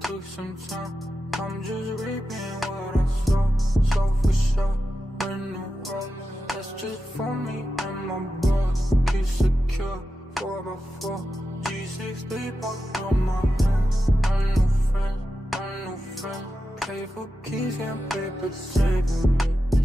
took some time. I'm just reaping what I sow. So for sure, when the world that's just for me and my boss. Keep secure, 4 by 4 G6 3 pocket on my hands. I'm no friend, I'm no friend. Play for keys, can't pay for saving me.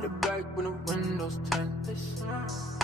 The back when the windows tint.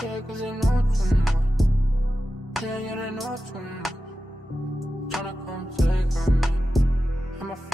Yeah, cause they know too much. Yeah, yeah, they know too much.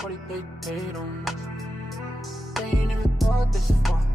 And my 40 they paid on us. They ain't even thought this far.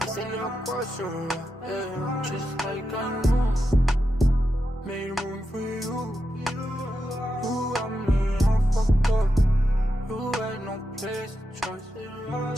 This ain't no question, yeah. Just like I knew. Made room for you. You got me all fucked up. You had no place to trust.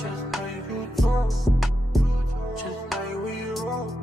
Just like you told. Just like we roll.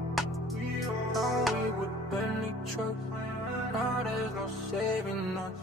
Now we with Bentley trucks. Now there's no saving us.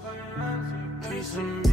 Piece of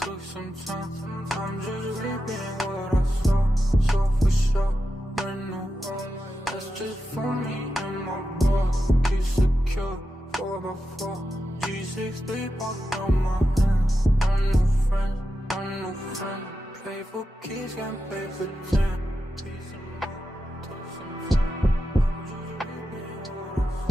Took some time. I'm just reaping what I saw. So for sure, world that's just for me and my boss. Keep secure, 4 by 4 G6 3 pocket on my hands. I'm no friend, I'm no friend. Play for keys, can't pay for ten.